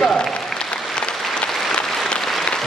Спасибо!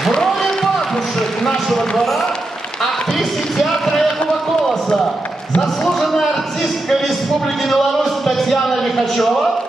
В роли бабушек нашего двора актрисе театра Якова Колоса, заслуженная артистка Республики Беларусь Татьяна Лихачева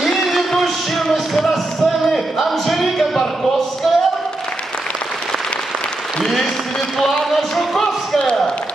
и ведущая мастера сцены Анжелика Барковская и Светлана Жуковская.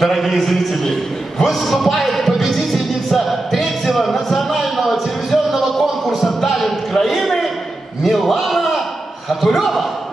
дорогие зрители, выступает победительница третьего национального телевизионного конкурса «Талент Краины» Милана Хатулева.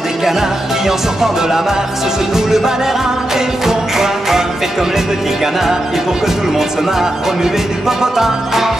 des canards qui en sortant de la mare se secouent le banéra et font point point. Faites comme les petits canards et pour que tout le monde se marre, remuez du popotin en.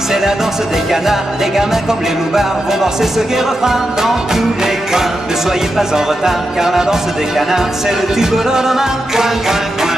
C'est la danse des canards, les gamins comme les loupards vont danser ce gai refrain dans tous les coins. Ne soyez pas en retard car la danse des canards c'est le tube de demain. Point point.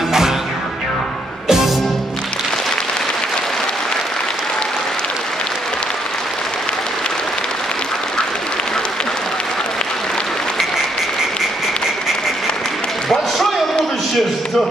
все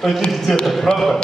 таких деток, правда?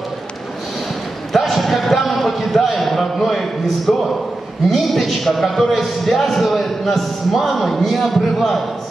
Даже когда мы покидаем родное гнездо, ниточка, которая связывает нас с мамой, не обрывается.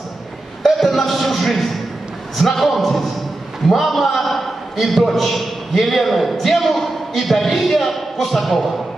Это на всю жизнь. Знакомьтесь, мама и дочь Елена Дему и Дарья Кусакова.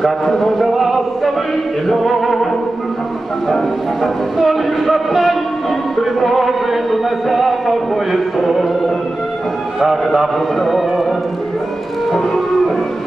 Как много ласковых имен. Но лишь одна их тревожит, Унося покой сон. Когда влюблен,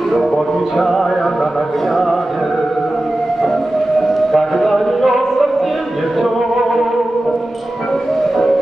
Любовь нечаянно нагрянет, Когда ее совсем не ждет,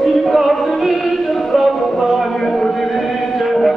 и каждый вечер сразу станет удивительно.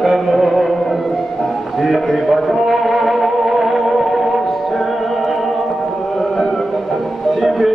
И ты пойдешь Savior.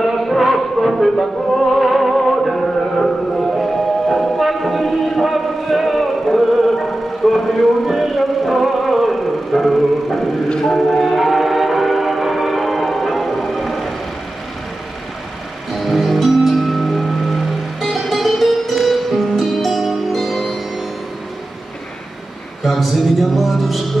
Меня матушка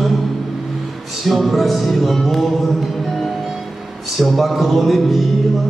все просила Бога, все поклоны била,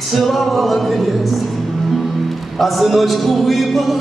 целовала крест, а сыночку выпала,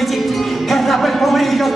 Журавль по небу летит, корабль по морю идет.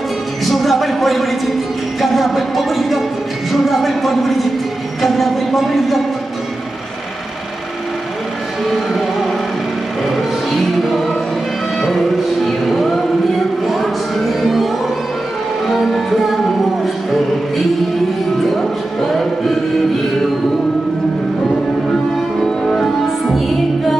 Журавль по небу летит, корабль по морю идет. Журавль по небу летит, корабль по морю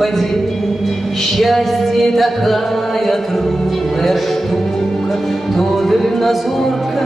Господи, счастье такая трудная штука, То дальнозорка,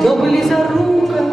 то близорука,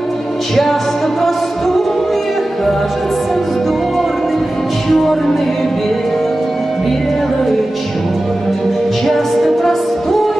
Часто простое кажется вздорным, черный белый, белое черным, Часто простой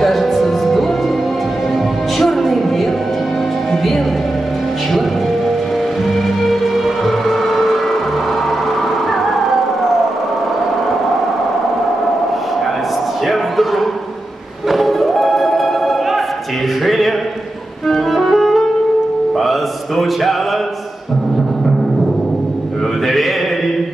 кажется вздорным, черный белый, белое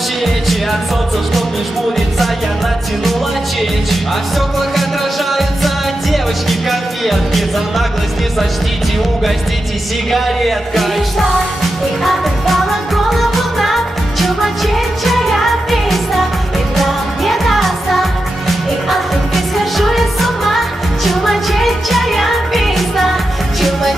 чечи От солнца, чтоб не жмуриться, я натянула чечи А в стеклах отражаются девочки конфетки. За наглость не сочтите, угостите сигареткой. Пришла и оторвала голову на чувачечей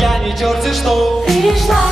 я не терся, что Перешла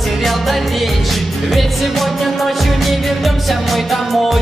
потерял дальнейший Ведь сегодня ночью не вернемся мы домой.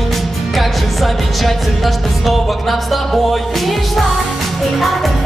Как же замечательно, что снова к нам с тобой. Пришла и отдохнула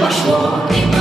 пошло. И мое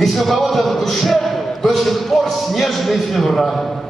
если у кого-то в душе до сих пор снежный февраль.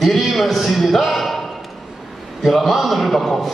Ирина Селида и Роман Рыбаков.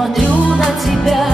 Смотрю на тебя,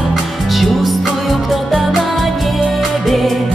чувствую кто-то на небе.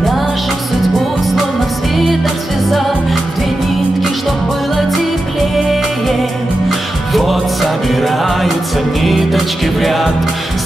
Нашу судьбу словно свитер связал, две нитки, чтоб было теплее. Вот собираются ниточки в ряд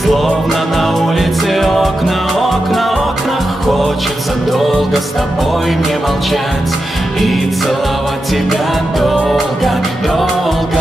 Словно на улице окна, окна, окна Хочется долго с тобой мне молчать И целовать тебя долго, долго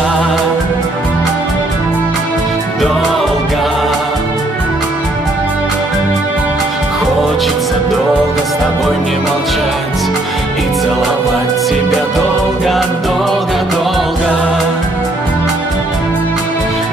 Долго. Хочется долго с тобой мне молчать И целовать тебя долго, долго, долго.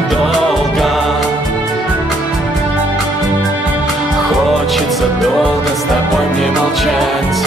Долго. Хочется долго с тобой мне молчать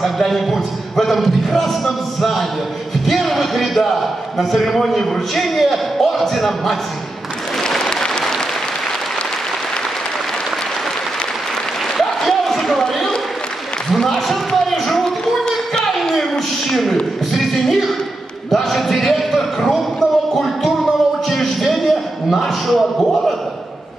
когда-нибудь в этом прекрасном зале, в первых рядах на церемонии вручения Ордена Матери.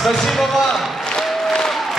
Спасибо вам.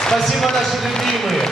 Спасибо, наши любимые.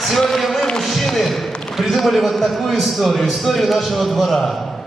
Сегодня мы, мужчины, придумали вот такую историю, историю нашего двора.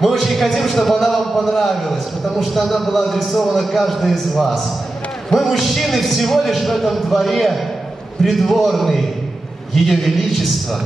Мы очень хотим, чтобы она вам понравилась, потому что она была адресована каждой из вас. Мы, мужчины, всего лишь в этом дворе придворный Ее Величество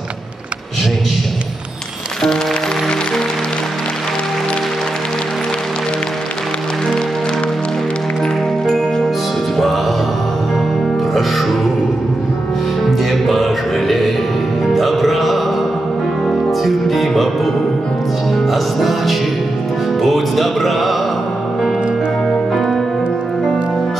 женщины.